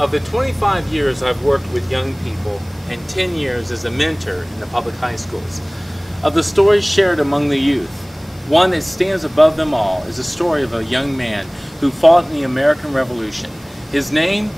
Of the 25 years I've worked with young people and 10 years as a mentor in the public high schools, of the stories shared among the youth, one that stands above them all is the story of a young man who fought in the American Revolution. His name,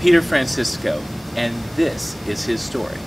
Peter Francisco, and this is his story.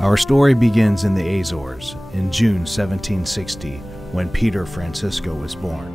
Our story begins in the Azores in June 1760 when Peter Francisco was born.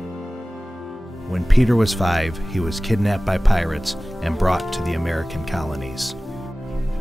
When Peter was five, he was kidnapped by pirates and brought to the American colonies.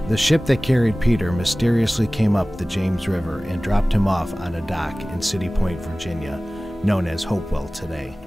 The ship that carried Peter mysteriously came up the James River and dropped him off on a dock in City Point, Virginia, known as Hopewell today.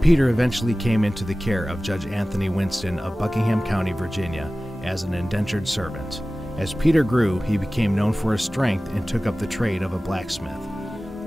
Peter eventually came into the care of Judge Anthony Winston of Buckingham County, Virginia, as an indentured servant. As Peter grew, he became known for his strength and took up the trade of a blacksmith.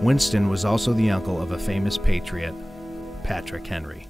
Winston was also the uncle of a famous patriot, Patrick Henry.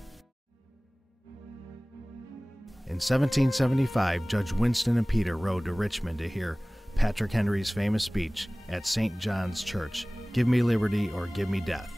In 1775, Judge Winston and Peter rode to Richmond to hear Patrick Henry's famous speech at St. John's Church Give me liberty or give me death.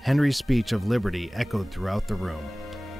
Henry's speech of liberty echoed throughout the room.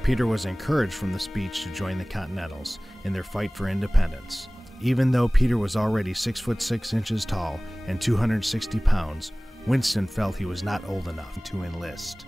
Peter was encouraged from the speech to join the Continentals in their fight for independence. Even though Peter was already 6 foot 6 inches tall and 260 pounds, Winston felt he was not old enough to enlist.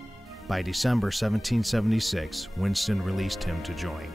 By December 1776, Winston released him to join.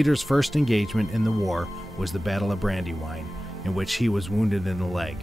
Peter's first engagement in the war was the Battle of Brandywine, in which he was wounded in the leg.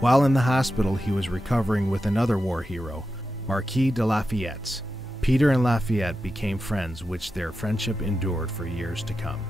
While in the hospital, he was recovering with another war hero, Marquis de Lafayette. Peter and Lafayette became friends, which their friendship endured for years to come.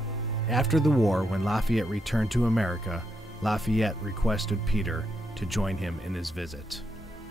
After the war, when Lafayette returned to America, Lafayette requested Peter to join him in his visit.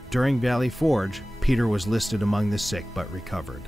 During Valley Forge, Peter was listed among the sick but recovered.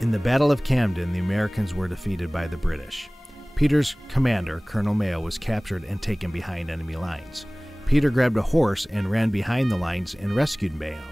In the Battle of Camden, the Americans were defeated by the British. Peter's commander, Colonel Mayo, was captured and taken behind enemy lines. Peter grabbed a horse and ran behind the lines and rescued Mayo.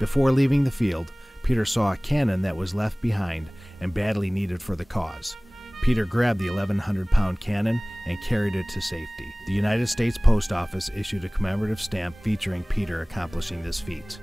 Before leaving the field, Peter saw a cannon that was left behind and badly needed for the cause. Peter grabbed the 1,100 pound cannon and carried it to safety. The United States Post Office issued a commemorative stamp featuring Peter accomplishing this feat.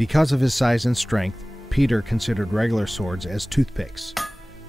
Because of his size and strength, Peter considered regular swords as toothpicks.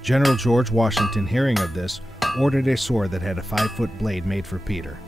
General George Washington, hearing of this, ordered a sword that had a five foot blade made for Peter.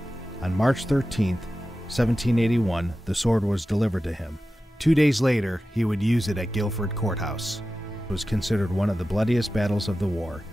On March 13, 1781, the sword was delivered to him. Two days later, he would use it at Guilford Courthouse. It was considered one of the bloodiest battles of the war.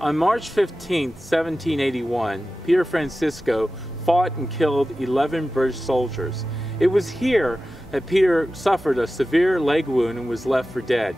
On March 15, 1781, Peter Francisco fought and killed 11 British soldiers. It was here that Peter suffered a severe leg wound and was left for dead.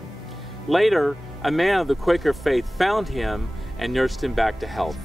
Later, a man of the Quaker faith found him and nursed him back to health.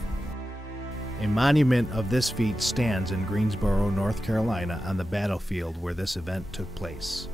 A monument of this feat stands in Greensboro, North Carolina, on the battlefield where this event took place.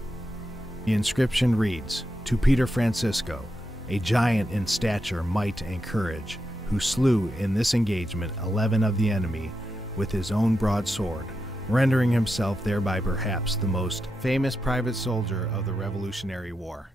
The inscription reads To Peter Francisco, a giant in stature, might, and courage, who slew in this engagement eleven of the enemy with his own broadsword, rendering himself thereby perhaps the most famous private soldier of the Revolutionary War.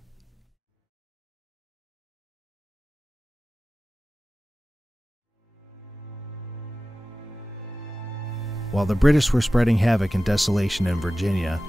While the British were spreading havoc and desolation in Virginia,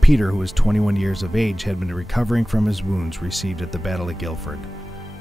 Peter, who was 21 years of age, had been recovering from his wounds received at the Battle of Guilford.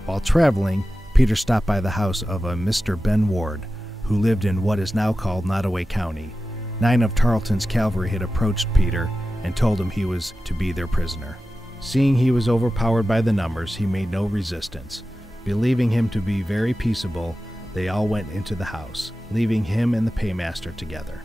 While traveling, Peter stopped by the house of a Mr. Ben Ward, who lived in what is now called Nottoway County. Nine of Tarleton's cavalry had approached Peter and told him he was to be their prisoner. Seeing he was overpowered by the numbers, he made no resistance. Believing him to be very peaceable, they all went into the house, leaving him and the paymaster together.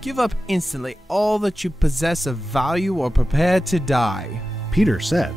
Give up instantly all that you possess of value or prepare to die. Peter said,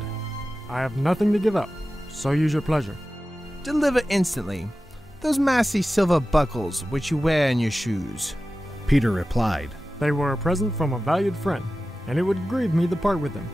I have nothing to give up, so use your pleasure. Deliver instantly those massy silver buckles which you wear in your shoes. Peter replied, They were a present from a valued friend, and it would grieve me to part with them.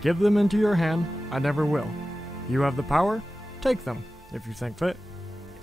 Give them into your hand, I never will. You have the power, take them, if you think fit.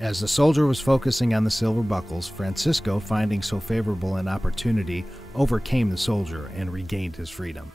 As the soldier was focusing on the silver buckles, Francisco, finding so favorable an opportunity, overcame the soldier and regained his freedom.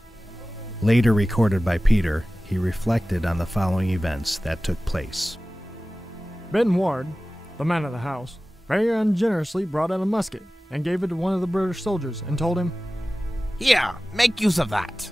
Later recorded by Peter, he reflected on the following events that took place. Ben Ward, the man of the house, very ungenerously brought out a musket and gave it to one of the British soldiers and told him, Here, make use of that.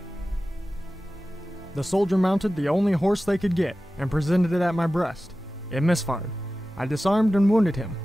The soldier mounted the only horse they could get and presented it at my breast. It misfired. I disarmed and wounded him.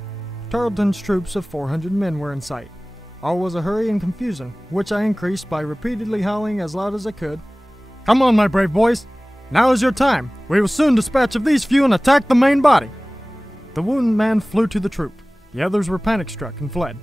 Tarleton's troops of 400 men were in sight. All was a hurry and confusion, which I increased by repeatedly howling as loud as I could. Come on, my brave boys! Now is your time! We will soon dispatch of these few and attack the main body! The wounded man flew to the troop. The others were panic struck and fled.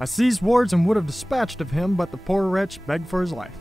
I seized Wards and would have dispatched of him, but the poor wretch begged for his life.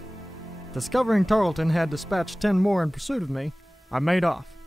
Discovering Tarleton had dispatched ten more in pursuit of me, I made off.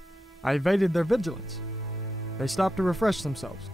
I evaded their vigilance. They stopped to refresh themselves.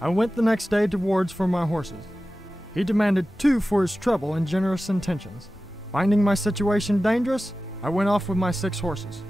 I went the next day to Ward's for my horses. He demanded two for his trouble and generous intentions. Finding my situation dangerous, I went off with my six horses.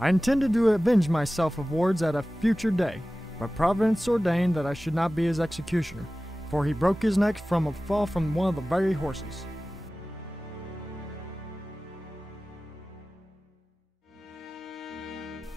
I intended to avenge myself of Ward's at a future day, but Providence ordained that I should not be his executioner, for he broke his neck from a fall from one of the very horses.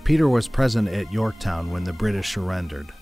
Peter was present at Yorktown when the British surrendered.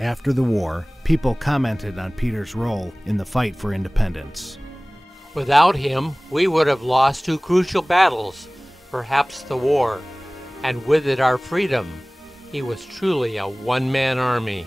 After the war, people commented on Peter's role in the fight for independence. Without him, we would have lost two crucial battles, perhaps the war, and with it our freedom. He was truly a one man army.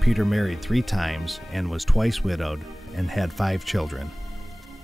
Peter married three times and was twice widowed and had five children.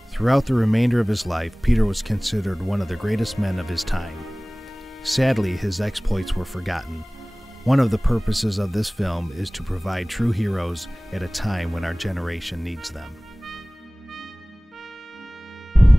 Throughout the remainder of his life, Peter was considered one of the greatest men of his time. Sadly, his exploits were forgotten. One of the purposes of this film is to provide true heroes at a time when our generation needs them.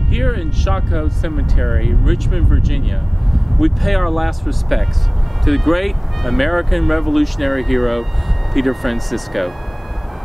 Here in Shockoe Cemetery, Richmond, Virginia, we pay our last respects to the great American Revolutionary hero Peter Francisco,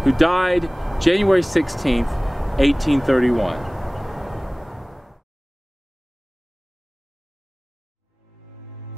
who died January 16, 1831.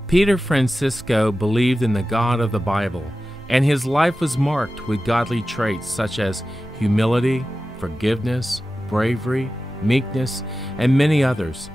Peter Francisco believed in the God of the Bible, and his life was marked with godly traits such as humility, forgiveness, bravery, meekness, and many others.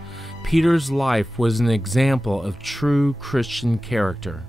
Peter's life was an example of true Christian character.